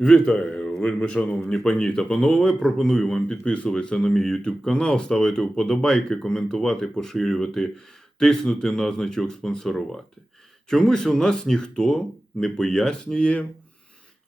Вітаю, вельми шановні пані та панове. Пропоную вам підписуватися на мій YouTube канал, ставити вподобайки, коментувати, поширювати, тиснути на значок спонсорувати. Чомусь у нас ніхто не пояснює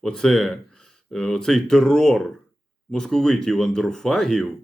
оце, е, оцей терор московитів андрофагів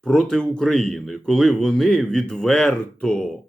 проти України, коли вони відверто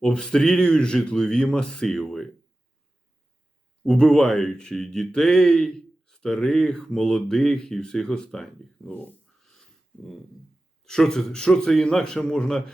обстрілюють житлові масиви убиваючи дітей, старих, молодих і всіх останніх. Ну, що, це, що це інакше можна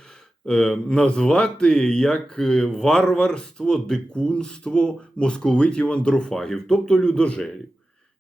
е, назвати як е, варварство, дикунство московитів андрофагів, тобто людожерів?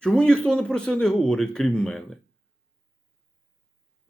Чому ніхто про це не говорить, крім мене?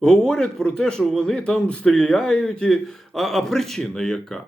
Говорять про те, що вони там стріляють. І... А, а причина яка?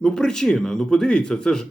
Ну, причина, ну подивіться, це ж.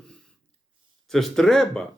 Це ж треба.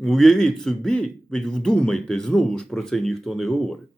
Уявіть собі, ведь вдумайте, знову ж про це ніхто не говорить.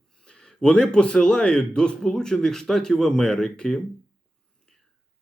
Вони посилають до Сполучених Штатів Америки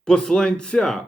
посланця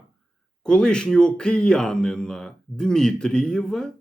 колишнього киянина Дмитрієва,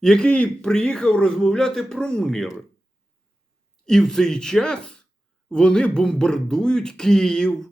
який приїхав розмовляти про мир. І в цей час вони бомбардують Київ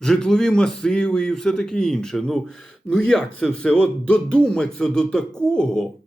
житлові масиви і все таке інше. Ну, ну як це все? От додуматися до такого,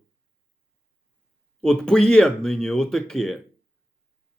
от поєднання отаке.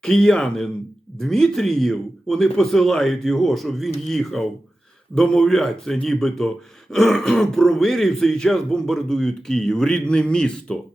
Киянин Дмитрієв, вони посилають його, щоб він їхав домовлятися, нібито про мир і в цей час бомбардують Київ, рідне місто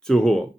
цього.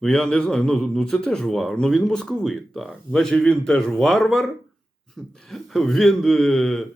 Ну, я не знаю, ну, ну це теж варвар. Ну він московит, так. Значить, він теж варвар, він е,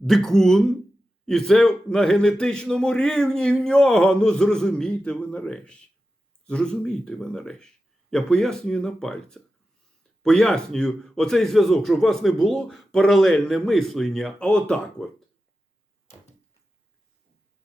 дикун, і це на генетичному рівні в нього. Ну, зрозумійте ви нарешті. Зрозумійте ви нарешті. Я пояснюю на пальцях. Пояснюю оцей зв'язок, щоб у вас не було паралельне мислення, а отак от.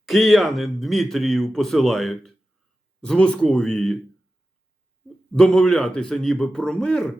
Киянин Дмитрію посилають з Московії домовлятися ніби про мир.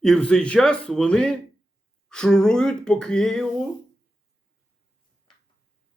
І в цей час вони шурують по Києву,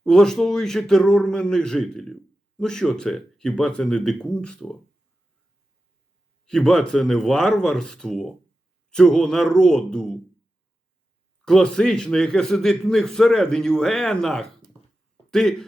влаштовуючи терор мирних жителів. Ну що це? Хіба це не дикунство? Хіба це не варварство цього народу? Класичне, яке сидить в них всередині, в генах. Ти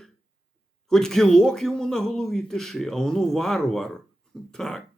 хоч кілок йому на голові тиши, а воно варвар. Так.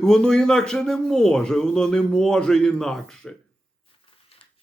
Воно інакше не може, воно не може інакше.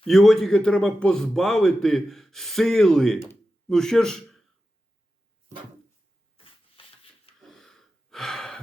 Його тільки треба позбавити сили. Ну ще ж.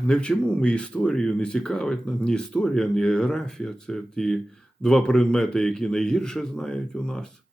Не вчимо ми історію, не цікавить нас ні історія, ні географія. Це ті два предмети, які найгірше знають у нас.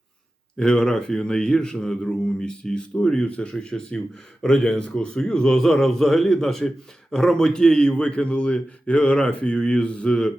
Географію найгірше на другому місці історію, це ще часів Радянського Союзу. А зараз взагалі наші грамотєї викинули географію із е,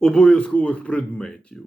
обов'язкових предметів.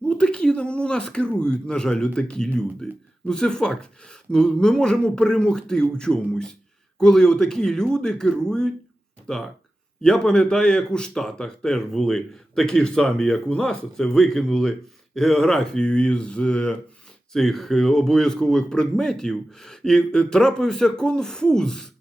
Ну, такі ну, нас керують, на жаль, такі люди. Ну, це факт. Ну, Ми можемо перемогти у чомусь, коли отакі люди керують так. Я пам'ятаю, як у Штатах теж були такі ж самі, як у нас. Це викинули географію із е, цих е, обов'язкових предметів, і е, трапився конфуз.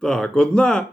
Так, одна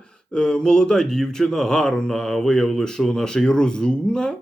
молода дівчина, гарна, виявилося, що вона ще й розумна,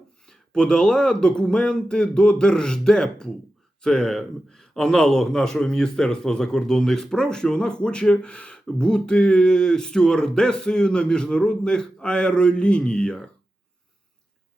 подала документи до Держдепу. Це аналог нашого Міністерства закордонних справ, що вона хоче бути стюардесою на міжнародних аеролініях.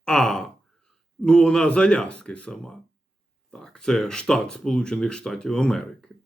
А, ну вона з Аляски сама. Так, це штат Сполучених Штатів Америки.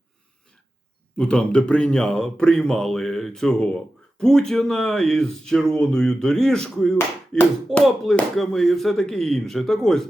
Ну там, де прийняли, приймали цього Путіна із червоною доріжкою, із оплесками і все таке інше. Так ось.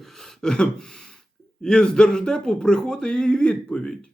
Із Держдепу приходить їй відповідь,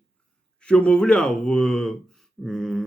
що, мовляв, е,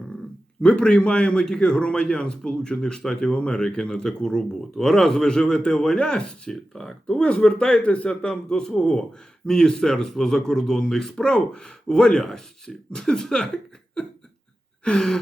ми приймаємо тільки громадян Сполучених Штатів Америки на таку роботу. А раз ви живете в Алясці, так, то ви звертаєтеся там до свого Міністерства закордонних справ в Алясці. Так.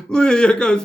Ну, я якась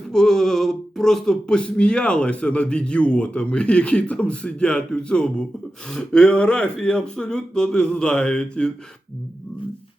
просто посміялася над ідіотами, які там сидять у цьому. Географії абсолютно не знають.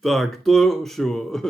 Так, то що?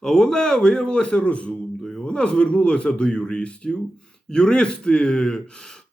А вона виявилася розумною. Вона звернулася до юристів. Юристи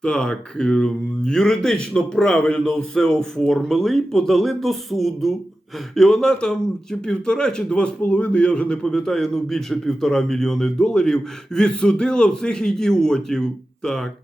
так, ем, юридично правильно все оформили і подали до суду. І вона там чи півтора, чи два з половиною, я вже не пам'ятаю, ну більше півтора мільйони доларів відсудила в цих ідіотів, так,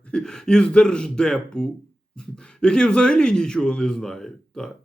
із держдепу, які взагалі нічого не знають. Так.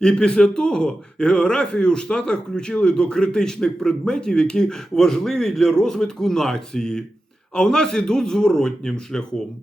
І після того географію в Штатах включили до критичних предметів, які важливі для розвитку нації. А в нас ідуть зворотнім шляхом.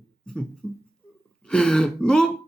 Ну,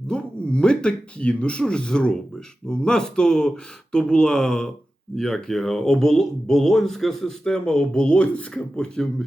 ну, ми такі, ну що ж зробиш? Ну, в нас то, то була як я, оболо, болонська система, оболонська, потім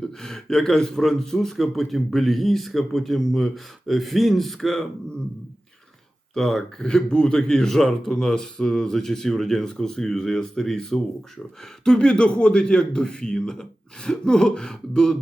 якась французька, потім бельгійська, потім е, фінська. Так, був такий жарт у нас е, за часів Радянського Союзу, я старий совок, що тобі доходить як до Фіна. Ну, до,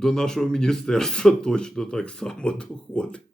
до нашого міністерства точно так само доходить.